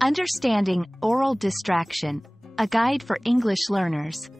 Understanding Aural Distraction, a guide for English learners.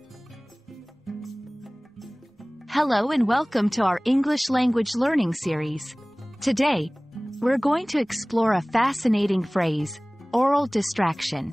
Hello and welcome to our English language learning series. Today, we're going to explore a fascinating phrase, aural distraction.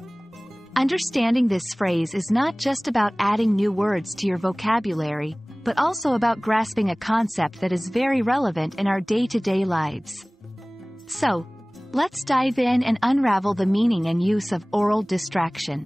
Understanding this phrase is not just about adding new words to your vocabulary, but also about grasping a concept that is very relevant in our day-to-day lives. So, let's dive in and unravel the meaning and use of aural distraction.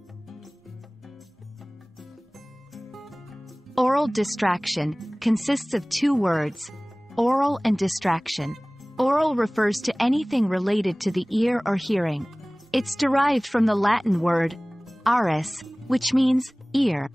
Aural distraction consists of two words, aural and distraction. Aural refers to anything related to the ear or hearing. It's derived from the Latin word auris, which means ear.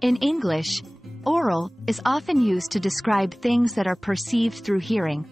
In English, aural is often used to describe things that are perceived through hearing.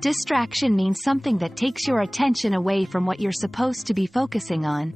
Distraction means something that takes your attention away from what you're supposed to be focusing on.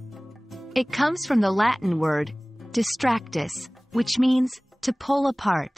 It comes from the Latin word distractus, which means to pull apart.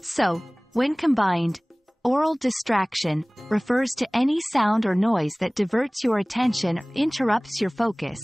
So, when combined, aural distraction refers to any sound or noise that diverts your attention or interrupts your focus.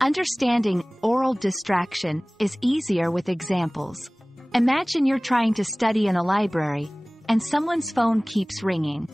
Understanding aural distraction is easier with examples. Imagine you're trying to study in a library, and someone's phone keeps ringing.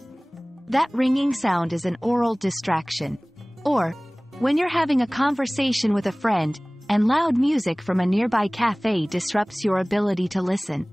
That ringing sound is an aural distraction. Or, when you're having a conversation with a friend, and loud music from a nearby cafe disrupts your ability to listen.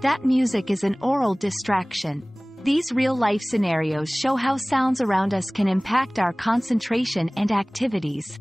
That music is an aural distraction. These real-life scenarios show how sounds around us can impact our concentration and activities.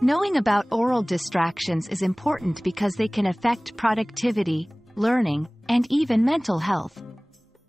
Knowing about aural distractions is important because they can affect productivity, learning, and even mental health.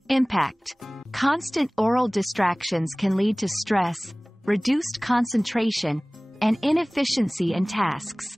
Impact. Constant aural distractions can lead to stress, reduced concentration, and inefficiency in tasks.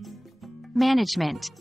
Management.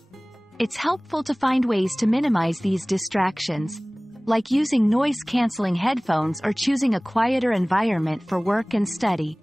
It's helpful to find ways to minimize these distractions, like using noise-canceling headphones or choosing a quieter environment for work and study.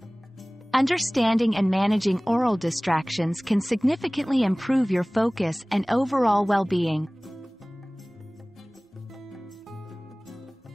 Understanding and managing aural distractions can significantly improve your focus and overall well-being.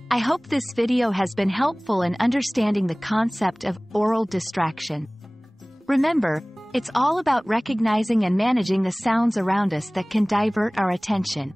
I hope this video has been helpful in understanding the concept of aural distraction. Remember, it's all about recognizing and managing the sounds around us that can divert our attention.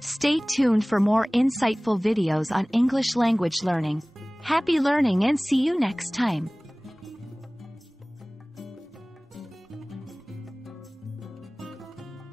Stay tuned for more insightful videos on English language learning. Happy learning and see you next time.